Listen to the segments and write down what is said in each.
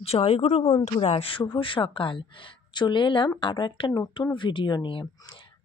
জয়গুরু বন্ধুরা, শুভ সকাল। চলে এলাম আরও একটা নতুন ভিডিও নিয়ে।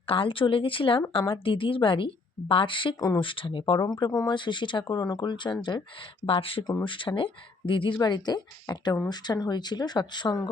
কাল চলে গেছিলাম আমার দিদির বাড়ি বার্ষিক অনুষ্ঠানে। পরম প্রেমময় শ্রী ঠাকুর অনুকূলচন্দ্রের বার্ষিক অনুষ্ঠানে দিদির বাড়িতে একটা অনুষ্ঠান হয়েছিল, সৎসঙ্গ।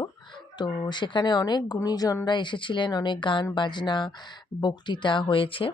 তো সেখানে অনেক গুণীজনরা এসেছিলেন, অনেক গান, বাজনা, বক্তৃতা হয়েছে।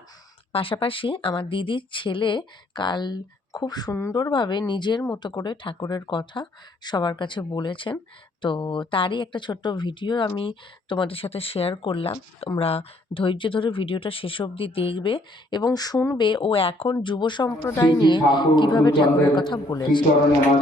পাশাপাশি আমার দিদির ছেলে কাল খুব সুন্দরভাবে নিজের মতো করে ঠাকুরের কথা সবার কাছে বলেছেন। তো তারই একটা ছোট্ট ভিডিও আমি তোমাদের সাথে শেয়ার করলাম। তোমরা ধৈর্য ধরে ভিডিওটা শেষ অবধি দেখবে এবং শুনবে ও এখন যুব সম্প্রদায় নিয়ে কীভাবে ঠাকুরের কথা বলেছে।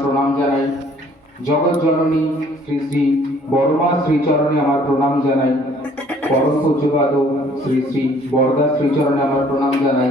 প্রণাম জানাই। জগৎ জননী শ্রী শ্রী বড়মা শ্রীচরণে আমার প্রণাম জানাই। পরম পূজ্যপাদ শ্রী শ্রী বরদা শ্রীচরণে আমার প্রণাম জানাই।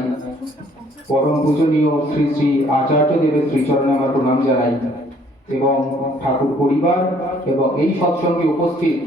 পরম পূজনীয় শ্রী শ্রী আচার্য দেবের শ্রীচরণে আমার প্রণাম জানাই। এবং ঠাকুর পরিবার এবং এই সৎসঙ্গে উপস্থিত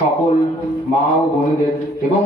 সকল মা ও বোনেদের এবং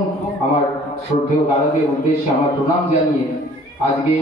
আমার শ্রদ্ধেয় দাদাদের উদ্দেশ্যে আমার প্রণাম জানিয়ে আজকে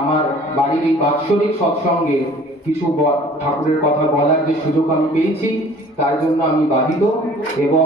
আমার বাড়ির এই বাৎসরিক সৎসঙ্গে কিছু ঠাকুরের কথা বলার যে সুযোগ আমি পেয়েছি, তার জন্য আমি বাধিত এবং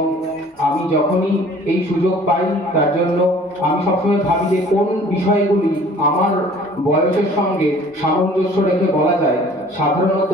আমি যখনই এই সুযোগ পাই, তার জন্য আমি সবসময় ভাবি যে কোন বিষয়গুলি আমার বয়সের সঙ্গে সামঞ্জস্য রেখে বলা যায়। সাধারণত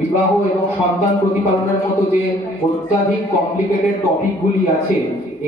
বিবাহ এবং সন্তান প্রতিপালনের মতো যে অত্যাধিক কমপ্লিকেটেড টপিকগুলি আছে,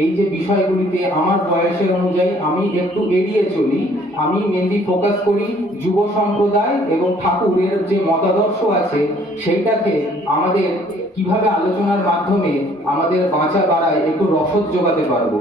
এই যে বিষয়গুলিতে আমার বয়সের অনুযায়ী আমি একটু এড়িয়ে চলি আমি মেনলি ফোকাস করি যুব সম্প্রদায় এবং ঠাকুরের যে মতাদর্শ আছে, সেইটাকে আমাদের কীভাবে আলোচনার মাধ্যমে আমাদের বাঁচা বাড়ায় একটু রসদ যোগাতে পারব।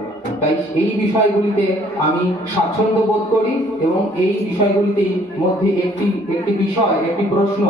তাই এই বিষয়গুলিতে আমি স্বাচ্ছন্দ্য বোধ করি এবং এই বিষয়গুলিতেই মধ্যে একটি একটি বিষয়, একটি প্রশ্ন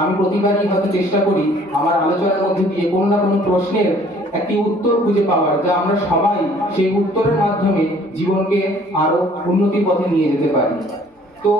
আমি প্রতিবারই হয়তো চেষ্টা করি আমার আলোচনার মধ্যে দিয়ে কোনো না কোনো প্রশ্নের একটি উত্তর খুঁজে পাওয়ার, যা আমরা সবাই সেই উত্তরের মাধ্যমে জীবনকে আরও উন্নতির পথে নিয়ে যেতে পারি। তো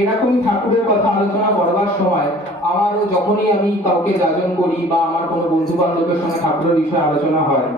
এরকমই ঠাকুরের কথা আলোচনা করবার সময় আমারও যখনই আমি কাউকে যাজন করি বা আমার কোনো বন্ধু বান্ধবের সঙ্গে ঠাকুরের বিষয়ে আলোচনা হয়,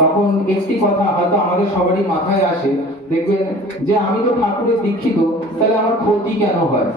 তখন একটি কথা হয়তো আমাদের সবারই মাথায় আসে, দেখবেন যে আমি তো ঠাকুরের দীক্ষিত, তাহলে আমার ক্ষতি কেন হয়?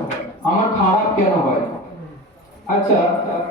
আমার খারাপ কেন হয়? আচ্ছা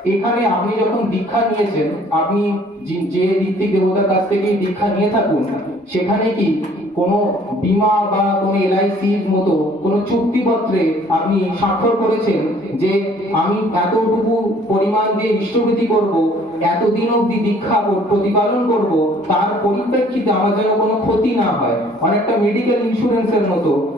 এখানে আপনি যখন দীক্ষা নিয়েছেন, আপনি যে- ঋত্বিক দেবতার কাছ থেকে দীক্ষা নিয়ে থাকুন, সেখানে কি কোনো বিমা বা কোনো এলআইসির মতো কোনো চুক্তিপত্রে আপনি স্বাক্ষর করেছেন যে আমি এতটুকু পরিমাণ দিয়ে ইষ্টবৃদ্ধি করব এতদিন অব্দি দীক্ষা প্রতিপালন করব, তার পরিপ্রেক্ষিতে আমার যেন কোনো ক্ষতি না হয়। অনেকটা মেডিকেল ইন্স্যুরেন্সের মতো।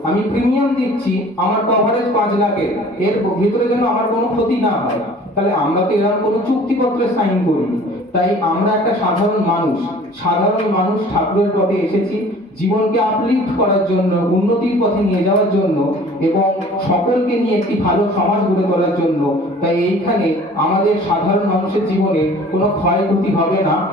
আমি প্রিমিয়াম দিচ্ছি, আমার কভারেজ পাঁচ লাখের। এর ভিতরে যেন আমার কোনো ক্ষতি না হয়। তাহলে আমরা তো এরকম কোনো চুক্তিপত্রে সাইন করিনি। তাই আমরা একটা সাধারণ মানুষ। সাধারণ মানুষ ঠাকুরের পথে এসেছি। জীবনকে আপলিফ্ট করার জন্য, উন্নতির পথে নিয়ে যাওয়ার জন্য এবং সকলকে নিয়ে একটি ভালো সমাজ গড়ে তোলার জন্য। তাই এইখানে আমাদের সাধারণ মানুষের জীবনে কোনো ক্ষয়ক্ষতি হবে না।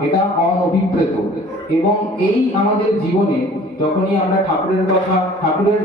এটা অনভিপ্রেত। এবং এই আমাদের জীবনে যখনই আমরা ঠাকুরের কথা, ঠাকুরের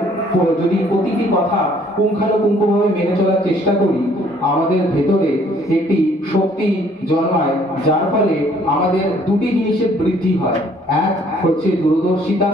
যদি প্রতিটি কথা পুঙ্খানুপুঙ্খভাবে মেনে চলার চেষ্টা করি, আমাদের ভেতরে একটি শক্তি জন্মায়, যার ফলে আমাদের দুটি জিনিসের বৃদ্ধি হয়। এক হচ্ছে দূরদর্শিতা,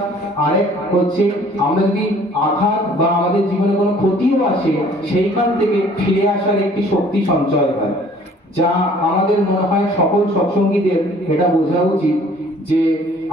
আরেক হচ্ছে আমরা যদি আঘাত বা আমাদের জীবনে কোনো ক্ষতিও আসে, সেইখান থেকে ফিরে আসার একটি শক্তি সঞ্চয় হয়, যা আমাদের মনে হয় সকল সৎসঙ্গীদের এটা বোঝা উচিত যে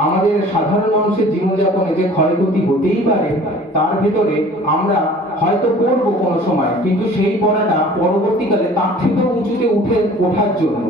আমাদের সাধারণ মানুষের জীবনযাপনে যে ক্ষয়ক্ষতি হতেই পারে, তার ভেতরে আমরা হয়তো পড়ব কোনো সময়, কিন্তু সেই পড়াটা পরবর্তীকালে তার থেকেও উঁচুতে উঠে ওঠার জন্য।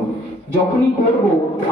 যখনই করব,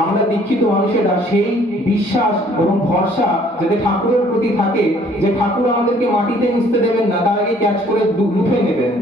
আমরা দীক্ষিত মানুষেরা সেই বিশ্বাস এবং ভরসা যাতে ঠাকুরের প্রতি থাকে, যে ঠাকুর আমাদেরকে মাটিতে মিশতে দেবেন না, তার আগে ক্যাচ করে লুফে নেবেন।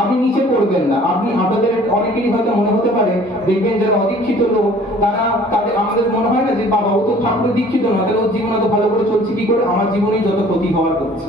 আপনি নিচে পড়বেন না। আপনি আপনাদের অনেকেরই হয়তো মনে হতে পারে, দেখবেন যারা অদীক্ষিত লোক, তারা তাদের, আমাদের মনে হয় না যে, বাবা, ও তো ঠাকুরের দীক্ষিত না তাহলে ওর জীবন এত ভালো করে চলছে, কি করে? আমার জীবনেই যত ক্ষতি হওয়ার করছে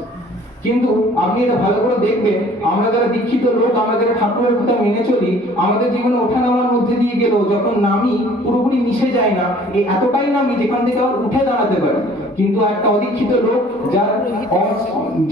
কিন্তু আপনি এটা ভালো করে দেখবেন, আমরা যারা দীক্ষিত লোক, আমরা যারা ঠাকুরের কথা মেনে চলি, আমাদের জীবনে ওঠা নামার মধ্যে দিয়ে গেলেও যখন নামি পুরোপুরি মিশে যায় না এতটাই নামি যেখান থেকে আবার উঠে দাঁড়াতে পারে। কিন্তু একটা অদীক্ষিত লোক যার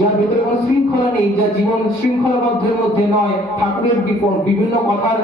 যার ভেতরে কোনো শৃঙ্খলা নেই, যার জীবন শৃঙ্খলাবদ্ধের মধ্যে নয়, ঠাকুরের বিভিন্ন কথার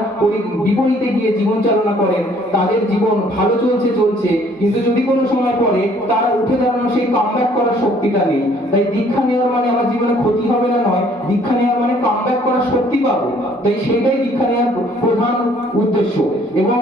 বিপরীতে গিয়ে জীবন চালনা করেন, তাদের জীবন ভালো চলছে চলছে, কিন্তু যদি কোনো সময় পরে তারা উঠে দাঁড়ানো সেই কামব্যাক করার শক্তিটা নেই। তাই দীক্ষা নেওয়ার মানে আমার জীবনে ক্ষতি হবে না নয়, দীক্ষা নেওয়ার মানে কামব্যাক করার শক্তি পাবো। তাই সেটাই দীক্ষা নেওয়ার প্রধান উদ্দেশ্য। এবং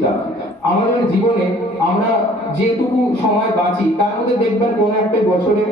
দূরদর্শিতা আমাদের জীবনে আমরা যেটুকু সময় বাঁচি, তার মধ্যে দেখবেন কোনো একটা বছরে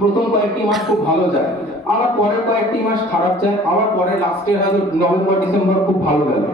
প্রথম কয়েকটি মাস খুব ভালো যায়, আবার পরের কয়েকটি মাস খারাপ যায়, আবার পরে লাস্টের হয়তো নভেম্বর, ডিসেম্বর খুব ভালো গেল।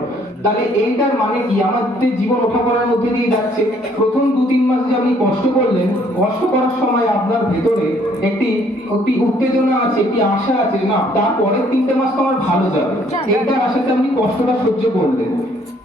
তাহলে এইটার মানে কি? আমাদের জীবন ওঠা করার মধ্যে দিয়ে যাচ্ছে। প্রথম দু, তিন মাস যে আপনি কষ্ট করলেন, কষ্ট করার সময় আপনার ভেতরে একটি একটি উত্তেজনা আছে, একটি আশা আছে, না, তারপরের তিনটে মাস তো আমার ভালো যাবে। এইটার আশাতে আপনি কষ্টটা সহ্য করলেন।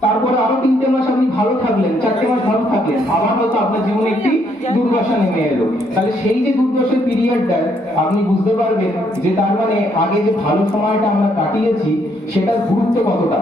তারপরে আরও তিনটে মাস আপনি ভালো থাকলেন, চারটে মাস ভালো থাকলেন। আবার হয়তো আপনার জীবনে একটি দুর্দশা নেমে এলো। তাহলে সেই যে দুর্দশার পিরিয়ডটা আপনি বুঝতে পারবেন যে তার মানে আগে যে ভালো সময়টা আমরা কাটিয়েছি, সেটার গুরুত্ব কতটা?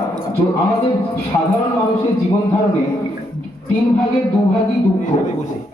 আমাদের সাধারণ মানুষের জীবন ধারণে তিন ভাগের দুভাগই দুঃখ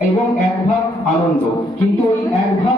এবং এক ভাগ আনন্দ। কিন্তু ওই এক ভাগ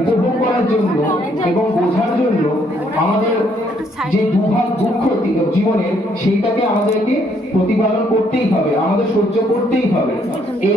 উপভোগ করার জন্য এবং বোঝার জন্য আমাদের যে দুভাগ দুঃখ জীবনের সেইটাকে আমাদেরকে প্রতিপালন করতেই হবে, আমাদের সহ্য করতেই হবে।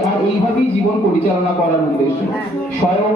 আর এইভাবেই জীবন পরিচালনা করার উদ্দেশ্য। স্বয়ং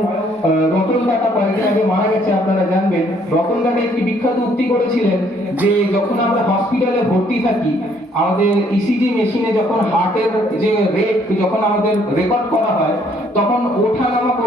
রতন টাটা কয়েকদিন আগে মারা গেছে, আপনারা জানবেন। রতন টাটা একটি বিখ্যাত উক্তি করেছিলেন যে যখন আমরা হসপিটালে ভর্তি থাকি, আমাদের ইসিজি মেশিনে যখন হার্টের যে রেট যখন আমাদের রেকর্ড করা হয়, তখন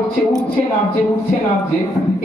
করছে উঠছে, নামছে উঠছে, নামছে।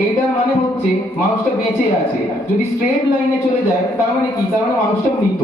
এইটার মানে হচ্ছে মানুষটা বেঁচে আছে। যদি স্ট্রেট লাইনে চলে যায়, তার মানে কি? তার মানে মানুষটা মৃত।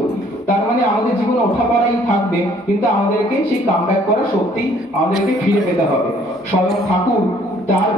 তার মানে আমাদের জীবনে ওঠা পড়াই থাকবে, কিন্তু আমাদেরকে সেই কামব্যাক করার শক্তি আমাদেরকে ফিরে পেতে হবে। স্বয়ং ঠাকুর তার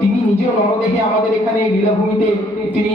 তিনি নিজেও নরদেহে আমাদের এখানে লীলাভূমিতে তিনি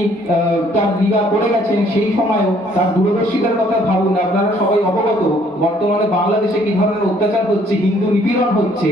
তার লীলা করে গেছেন, সেই সময়ও তার দূরদর্শিতার কথা ভাবুন, আপনারা সবাই অবগত, বর্তমানে বাংলাদেশে কি ধরনের অত্যাচার হচ্ছে, হিন্দু নিপীড়ন হচ্ছে,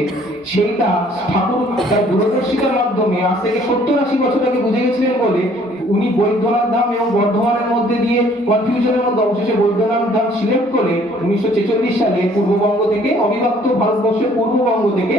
সেইটা ঠাকুর তার দূরদর্শিতার মাধ্যমে আজ থেকে সত্তর আশি বছর আগে বুঝে গেছিলেন বলে উনি বৈদ্যনাথ ধাম এবং বর্ধমানের মধ্যে দিয়ে কনফিউশনের মধ্যে অবশেষে বৈদ্যনাথ ধাম সিলেক্ট করে উনিশশো ছেচল্লিশ সালে পূর্ববঙ্গ থেকে অবিভক্ত ভারতবর্ষের পূর্ববঙ্গ থেকে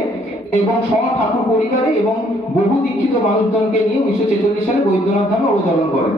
এবং সমা ঠাকুর পরিবারে এবং বহু দীক্ষিত মানুষজনকে নিয়ে উনিশশো ছেচল্লিশ সালে বৈদ্যনাথ ধামে অবতরণ করেন।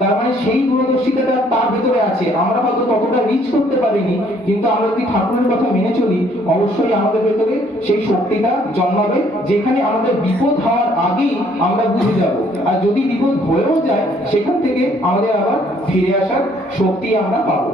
তার মানে সেই দূরদর্শিতাটা তার আছে। আমরা হয়তো ততটা রিচ করতে পারিনি, কিন্তু আমরা যদি ঠাকুরের কথা মেনে চলি, অবশ্যই আমাদের ভেতরে সেই শক্তিটা জন্মাবে, যেখানে আমাদের বিপদ হওয়ার আগেই আমরা বুঝে যাব। আর যদি বিপদ হয়েও যায়, সেখান থেকে আমাদের আবার ফিরে আসার শক্তি আমরা পাবো।